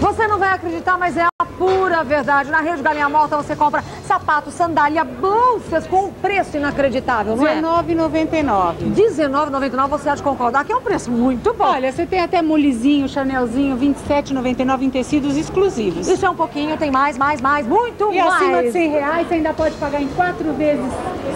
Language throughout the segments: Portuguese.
Você não vai acreditar, mas é a pura verdade. Na Rede Galinha Morta você compra sapatos, sandália, bolsas com um preço inacreditável, não é? R$19,99. R$19,99 você há de concordar que é um preço muito bom. Olha, você tem até mulizinho, chanelzinho, R$27,99 em tecidos exclusivos. Isso é um pouquinho, tem mais, mais, mais, muito e mais. acima de 100 reais você ainda pode pagar em quatro vezes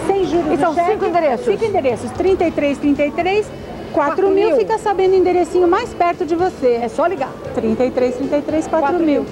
sem juros E são cheque. cinco endereços? Cinco endereços, 33, 33, 4 Quatro mil, mil. fica sabendo o enderecinho mais perto de você. É só ligar. 33, 33, 4 Quatro mil. mil.